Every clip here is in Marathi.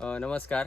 नमस्कार.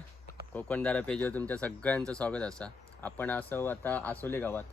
कोकणदारा पेजवर तुमच्या सगळ्यांचं स्वागत असा आपण असो आता आसोली गावात.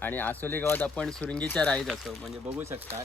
आणि आसोली गावात आपण सुरंगीच्या राईत असो म्हणजे बघू शकता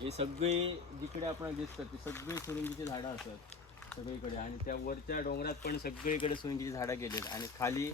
ही सगळी जिकडे आपण दिसतात ती सगळी सुरंगीची झाडं असतात सगळीकडे. आणि त्या वरच्या डोंगरात पण सगळीकडे सुरंगीची झाडं गेलीत. आणि खाली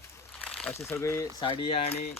असे सगळे साडी आणि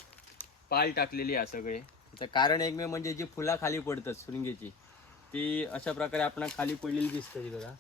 पाल टाकलेली आहे सगळे. त्याचं कारण एकमेव म्हणजे जी फुला खाली पडतात सुरंगीची ती अशा प्रकारे आपण खाली पडलेली दिसतं ही बघा.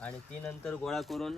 आणि ती नंतर गोळा करून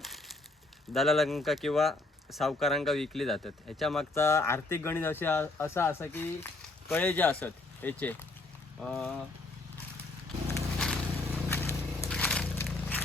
दलालांका किंवा सावकारांका विकली जातात. ह्याच्या मागचा आर्थिक गणित असे असा असा की कळे जे असत ह्याचे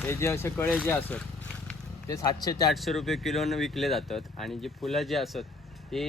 हे जे असे कळे जे असत ते सातशे ते आठशे रुपये किलोनं विकले जातात आणि जी फुलं जी असत ते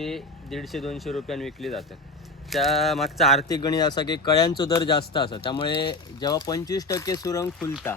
दीडशे दोनशे रुपयानं विकली जातात. त्या मागचा आर्थिक गणित असा की कळ्यांचा दर जास्त असतो त्यामुळे जेव्हा पंचवीस टक्के सुरंग फुलता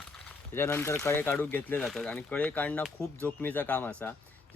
त्याच्यानंतर कळे काढून घेतले जातात. आणि कळे काढणं खूप जोखमीचं काम असा.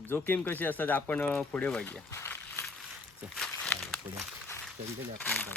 जोखीम कशी असतात आपण पुढे बघूया. पुढे. आपण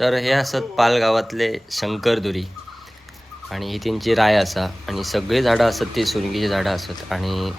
तर हे असत पाल गावातले शंकरदुरी. आणि ही त्यांची राय असा. आणि सगळी झाडं असत ती सुरंगीची झाडं असत आणि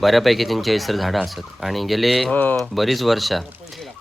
बऱ्यापैकी त्यांची हैसर झाडं असत. आणि गेले बरीच वर्षा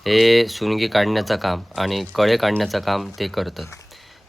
हे सुरंगी काढण्याचं काम आणि कळे काढण्याचं काम ते करतात.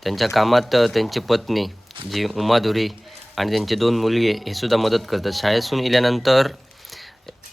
त्यांच्या कामात त्यांची पत्नी जी उमाधुरी आणि त्यांचे दोन मुलगे हे सुद्धा मदत करतात. शाळेतून इल्यानंतर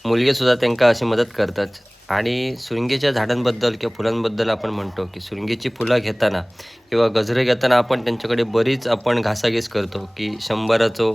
मुलगेसुद्धा त्यांना अशी मदत करतात. आणि सुरंगीच्या झाडांबद्दल किंवा फुलांबद्दल आपण म्हणतो की सुरंगीची फुलं घेताना किंवा गजरे घेताना आपण त्यांच्याकडे बरीच आपण घासाघीस करतो की शंभराचो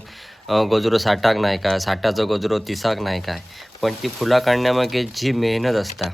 गजरो साठाक नाही काय साठाचो गजरो तिसाक नाही काय? पण ती फुलं काढण्यामागे जी मेहनत असता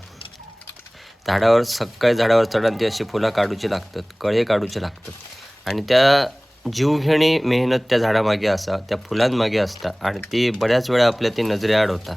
झाडावर सकाळी झाडावर चढान ती अशी फुलं काढूची लागतात कळे काढूचे लागतात. आणि त्या जीवघेणी मेहनत त्या झाडामागे असा त्या फुलांमागे असता आणि ती बऱ्याच वेळा आपल्या ती नजरेआड होता.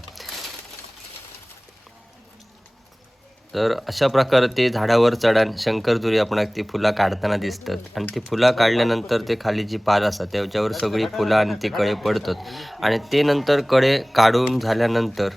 तर अशा प्रकारे ते झाडावर चढान शंकरदुरी आपणाक ती फुलं काढताना दिसतात. आणि ती फुलं काढल्यानंतर ते खाली जी पाल असतात त्याच्यावर सगळी फुलं आणि ती कळे पडतात. आणि ते नंतर कळे काढून झाल्यानंतर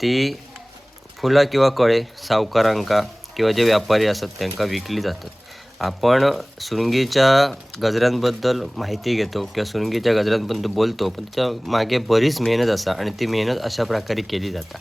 ती फुलं किंवा कळे सावकारांका किंवा जे व्यापारी असतात त्यांना विकली जातात. आपण सुरंगीच्या गजऱ्यांबद्दल माहिती घेतो किंवा सुरंगीच्या गजऱ्यांबद्दल बोलतो पण त्याच्यामागे बरीच मेहनत असा आणि ती मेहनत अशा प्रकारे केली जाता.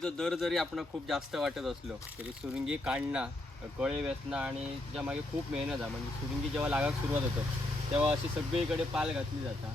सुरंगीचा दर जरी आपण खूप जास्त वाटत असलो तरी सुरुंगी काढणं कळे वेचणं आणि त्याच्यामागे खूप मेहनत आहे. म्हणजे सुरुंगी जेव्हा लागायला सुरुवात होतं तेव्हा अशी सगळीकडे पाल घातली जाता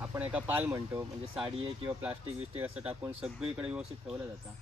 आपण एका पाल म्हणतो म्हणजे साडी आहे किंवा प्लास्टिक बिस्टिक असं टाकून सगळीकडे व्यवस्थित ठेवलं जातं.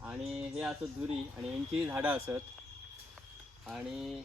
आणि हे असं धुरी आणि यांची झाडं असत. आणि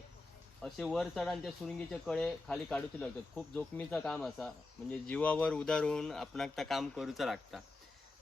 असे वर चढान त्या सुरुंगीचे कळे खाली काढूचे लागतात. खूप जोखमीचं काम असा. म्हणजे जीवावर उदारून आपणाक त्या काम करूचं लागता.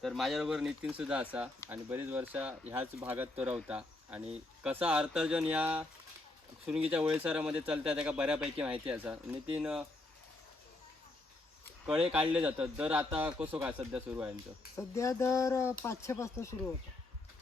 तर माझ्याबरोबर नितीन सुद्धा असा आणि बरीच वर्ष ह्याच भागात तो रावता आणि कसा अर्थार्जन या सुरंगीच्या वयसरामध्ये चालतात त्याका बऱ्यापैकी माहिती असा. नितीन कळे काढले जातात. दर आता कसो काय सध्या सुरू आहे यांचं? सध्या दर पाचशे पासून सुरू होतो.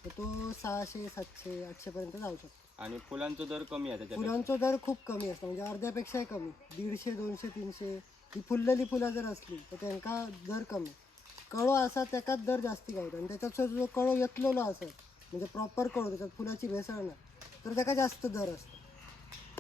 तर तो सहाशे सातशे आठशे पर्यंत जाऊ शकतो. आणि फुलांचा दर कमी आहे त्याच्यात फुलांचा दर खूप कमी असतो. म्हणजे अर्ध्यापेक्षाही कमी. दीडशे दोनशे तीनशे. ही फुललेली फुलं जर असली तर त्यांका दर कमी. कळो असा त्याकाच दर जास्ती गावतो. आणि त्याच्यापेक्षा जो कळो येतलेलो असत म्हणजे प्रॉपर कळो त्याच्यात फुलाची भेसळ ना तर त्याका जास्त दर असतो.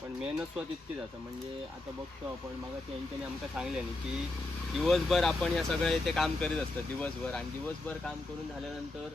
पण मेहनत स्वतः तितकीच आता म्हणजे आता बघतो आपण मग त्यांच्याने आमकां सांगले नाही की दिवसभर आपण या सगळ्या इथे काम करीत असतं दिवसभर. आणि दिवसभर काम करून झाल्यानंतर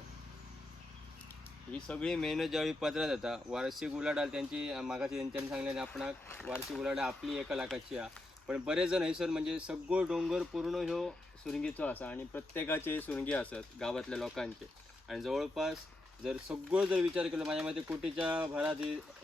ही सगळी मेहनत ज्यावेळी पदरात येता वार्षिक उलाढाल त्यांची मागाची त्यांच्याने सांगल्याने आपण वार्षिक उलाढाल आपली एका लाखाची आहे. पण बरेच जण हैसर म्हणजे सगळं डोंगर पूर्ण ह्यो सुरंगीचो असा आणि प्रत्येकाचे सुरंगी असत गावातल्या लोकांचे. आणि जवळपास जर सगळं जर विचार केला माझ्या मते कोटीच्या भरात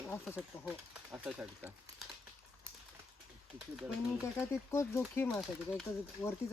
असू शकतो हो. असं शकता पण त्याका तितकोच जोखीम असायचं त्याचं वरती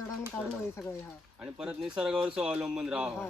हे सगळं हा आणि परत निसर्गावर अवलंबून हा.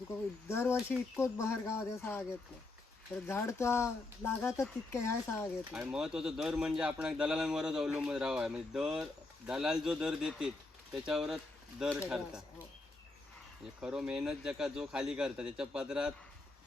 खूप दरवर्षी इतकोच बहर गावात घेत नाही. तर झाड तर लागातच तितके ह्या सहा घेत आणि महत्वाचं दर म्हणजे आपण दलालांवरच अवलंबून राहावं. म्हणजे दर दलाल जो दर देतील त्याच्यावरच दर ठरता हो. म्हणजे खरो मेहनत जका जो खाली करता त्याच्या पदरात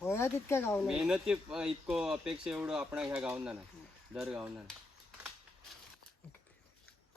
होया तितक्या गाव मेहनती इतको अपेक्षा एवढं आपण ह्या गावना नाही दर गावना नाही.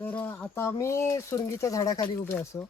तर आता आम्ही सुरंगीच्या झाडाखाली उभे असो.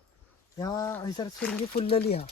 ह्या हयसर सुरंगी फुललेली हा.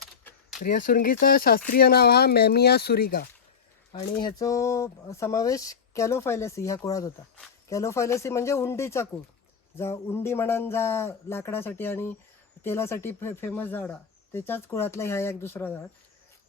तर या सुरंगीचं शास्त्रीय नाव हा मॅमिया सुरिका आणि ह्याचो समावेश कॅलोफायलसी ह्या कुळात होता. कॅलोफायलसी म्हणजे उंडीचा कुळ जा उंडी म्हणान जा लाकडासाठी आणि तेलासाठी फे फेमस झाडा त्याच्याच कुळातला ह्या एक दुसरा झाड.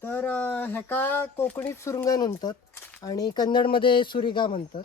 तर ह्याका कोकणीत सुरंगण म्हणतात आणि कन्नडमध्ये सुरिगा म्हणतात.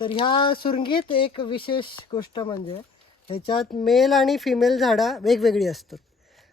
तर ह्या सुरंगीत एक विशेष गोष्ट म्हणजे ह्याच्यात मेल आणि फिमेल झाडां वेगवेगळी असतात.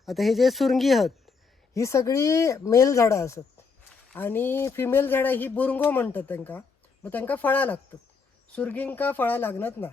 आता हे जे सुरंगी आहेत ही सगळी मेल झाडं असत. आणि फिमेल झाडं ही बुरंगो म्हणतात तांकां मग तांकां फळां लागतात. सुरगींका फळां लागनात ना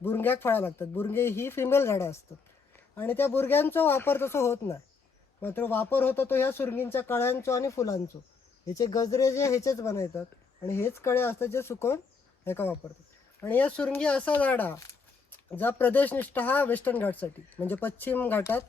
बुरग्याक फळां लागतात. बुरगे ही फिमेल झाडं असतात. आणि त्या बुरग्यांचो वापर तसो होत नाही. मात्र वापर होतो तो ह्या सुरगींच्या कळ्यांचो आणि फुलांचो. ह्याचे गजरे जे ह्याचेच बनवतात. आणि हेच कळे असतात जे सुकवून ह्याका वापरतात. आणि या सुरंगी असा झाडा जा प्रदेशनिष्ठ हा वेस्टर्न घाटसाठी म्हणजे पश्चिम घाटात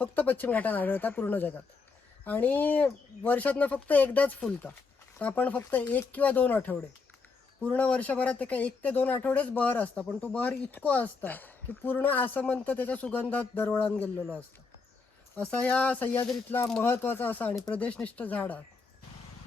फक्त पश्चिम घाटात आढळता पूर्ण जगात. आणि वर्षातनं फक्त एकदाच फुलतं. तर आपण फक्त एक किंवा दोन आठवडे. पूर्ण वर्षभरात एका एक ते दोन आठवडेच बहर असतं. पण तो बहर इतको असता की पूर्ण आसमंत त्याच्या सुगंधात दरवळान गेलेलो असतं. असा या सह्याद्रीतला महत्त्वाचा असा आणि प्रदेशनिष्ठ झाड. आहे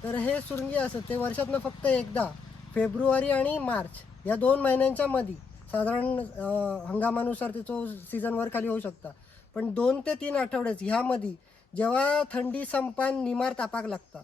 तर हे सुरंगी असं ते वर्षातनं फक्त एकदा फेब्रुवारी आणि मार्च या दोन महिन्यांच्या मध्ये साधारण हंगामानुसार त्याचो सीझनवर खाली होऊ शकता. पण दोन ते तीन आठवडेच ह्यामध्ये जेव्हा थंडी संपान निमार तापाक लागता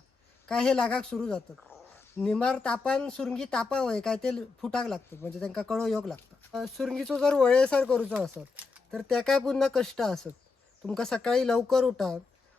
काय हे लागाक सुरू जातात निमार तापान सुरंगी तापा काय ते फुटाक लागतात म्हणजे त्यांना कळो योग लागता. अं, सुरंगीचो जर वळेसर करूचो असत तर त्या काय पुन्हा कष्ट असत? तुमका सकाळी लवकर उठा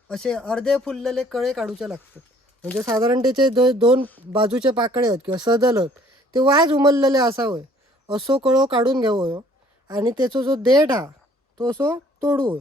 असे अर्धे फुललेले कळे काढूचे लागतात. म्हणजे साधारण त्याचे दो दोन बाजूचे पाकळे आहेत किंवा सदल आहेत ते वाज उमललेले असावं असो कळो काढून घेवो आणि त्याचो जो देठ हा तो असो तोडू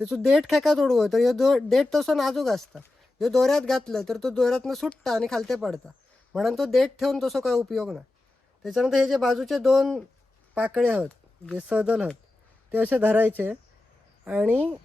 त्याचं देठ खेका तोडू तर ह्यो दो देठ तसो नाजूक असता. ह्यो दोऱ्यात घातलं तर तो दोऱ्यातनं सुटता आणि खालते पडता. म्हणून तो देठ ठेवून तसो काय उपयोग नाही. त्याच्यानंतर हे जे बाजूचे दोन पाकळे आहेत जे सदल आहेत ते असे धरायचे आणि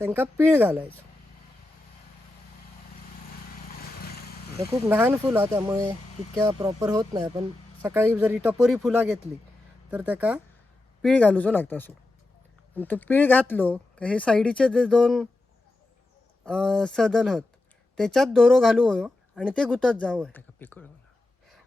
त्यांना पीळ घालायचो. हे खूप लहान फुलं त्यामुळे तितक्या प्रॉपर होत नाही. पण सकाळी जरी टपोरी फुला घेतली तर त्याका पीळ घालूचो लागता असो. आणि तो पीळ घातलो का हे साईडीचे जे दोन सदल आहेत त्याच्यात दोरो घालू होयो आणि ते गुतत जावं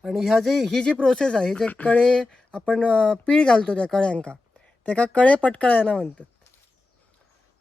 आणि ह्या जे ही जी प्रोसेस आहे हे जे कळे आपण पीळ घालतो त्या कळ्यांका त्याका कळे पटकळ्याना म्हणतात.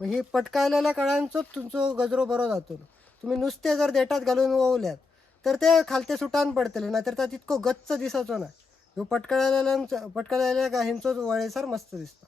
मग हे पटकायलेल्या कळ्यांचोच तुमचो गजरो बरो जातो. तुम्ही नुसते जर देठात घालून ओवल्यात तर ते खालते सुटान पडतले नाहीतर त्या तितको गच्च दिसाचो नाही ह्यो पटकळलेल्या पटकळलेल्या ह्यांचो वळेसर मस्त दिसतो.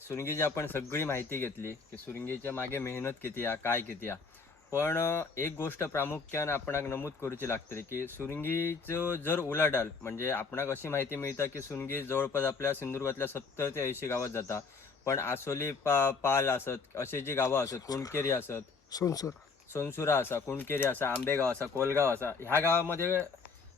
सुरंगीची आपण सगळी माहिती घेतली की सुरंगीच्या मागे मेहनत किती आहे काय किती आहे पण एक गोष्ट प्रामुख्यानं आपणाक नमूद करूची लागतली की सुरंगीचं जर उलाढाल म्हणजे आपणाक अशी माहिती मिळता की सुरंगी जवळपास आपल्या सिंधुदुर्गातल्या सत्तर ते ऐंशी गावात जाता. पण आसोली पा पाल असत अशी जी गावं असत कुणकेरी असत सोनसूर. सोनसुरा असा कुणकेरी असा आंबेगाव असा कोलगाव असा ह्या गावामध्ये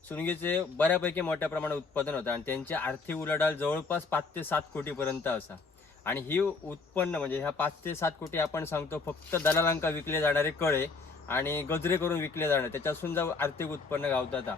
सुरंगीचे बऱ्यापैकी मोठ्या प्रमाणात उत्पादन होतं आणि त्यांची आर्थिक उलाढाल जवळपास पाच ते सात कोटीपर्यंत असा. आणि ही उत्पन्न म्हणजे ह्या पाच ते सात कोटी आपण सांगतो फक्त दलालांका विकले जाणारे कळे आणि गजरे करून विकले जाणार. त्याच्यासून जर आर्थिक उत्पन्न गावतात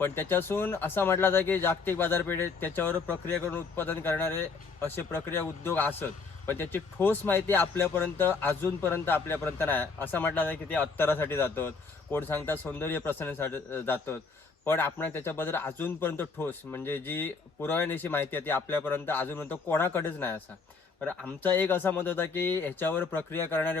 पण त्याच्यासून असं म्हटलं जातं की जागतिक बाजारपेठेत त्याच्यावर प्रक्रिया करून उत्पादन करणारे असे प्रक्रिया उद्योग असत. पण त्याची ठोस माहिती आपल्यापर्यंत अजूनपर्यंत आपल्यापर्यंत नाही. असं म्हटलं जातं की ते अत्तरासाठी जातात. कोण सांगतात सौंदर्य प्रसन्नासाठी जातात. पण आपण त्याच्याबद्दल अजूनपर्यंत ठोस. म्हणजे जी पुराव्यानिशी माहिती आहे ती आपल्यापर्यंत अजूनपर्यंत कोणाकडेच नाही असा. तर आमचा एक असा मत होता की ह्याच्यावर प्रक्रिया करणारे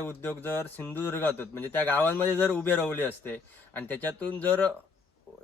उद्योग जर सिंधुदुर्गात होत म्हणजे त्या गावांमध्ये जर उभे राहिले असते आणि त्याच्यातून जर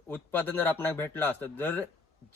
उत्पादन जर आपणाक भेटलं असतं जर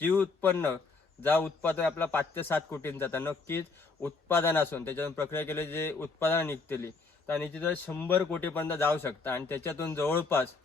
जी उत्पन्न जा उत्पादन आपला पाच ते सात कोटींचा तर नक्कीच उत्पादन असून त्याच्यातून प्रक्रिया केली जे उत्पादनं निघतली तर निश्चितच शंभर कोटीपर्यंत जाऊ शकतं आणि त्याच्यातून जवळपास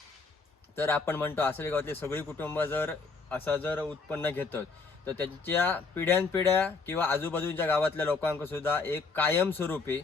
तर आपण म्हणतो आसरे गावातली सगळी कुटुंब जर असं जर उत्पन्न घेतात तर त्याच्या पिढ्यानपिढ्या किंवा आजूबाजूच्या गावातल्या लोकांकसुद्धा एक कायमस्वरूपी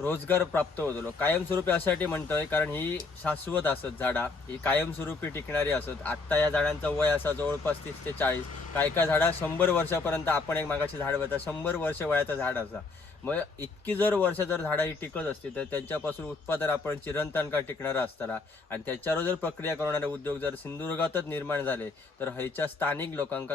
रोजगार प्राप्त होतो कायमस्वरूपी यासाठी म्हणतोय कारण ही शाश्वत असत झाडा ही कायमस्वरूपी टिकणारी असत. आत्ता या झाडांचं वय असा जवळपास तीस ते चाळीस. काय काय झाडा शंभर वर्षापर्यंत आपण एक मागाची झाड बघता शंभर वर्ष वयाचं झाड असा. मग इतकी जर वर्ष जर झाडं ही टिकत असतील तर त्यांच्यापासून उत्पादन आपण चिरंतन का असताना. आणि त्याच्यावर जर प्रक्रिया करणारे उद्योग जर सिंधुदुर्गातच निर्माण झाले तर ह्याच्या स्थानिक लोकांका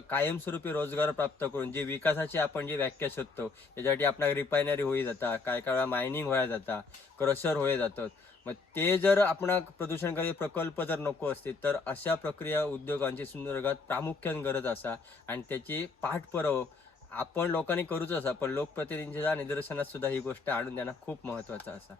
कायमस्वरूपी रोजगार प्राप्त करून जी विकासाची आपण जी व्याख्या शोधतो त्याच्यासाठी आपल्या रिफायनरी होई जाता काय काय वेळा मायनिंग होया जाता क्रशर होय जातात. मग ते जर आपण प्रदूषणकारी प्रकल्प जर नको असतील तर अशा प्रक्रिया उद्योगांची सिंधुदुर्गात प्रामुख्यान गरज असा. आणि त्याची पाठपुराव आपण लोकांनी करूच असा पण लोकप्रतिनिधींच्या निदर्शनात सुद्धा ही गोष्ट आणून देणं खूप महत्वाचं असा.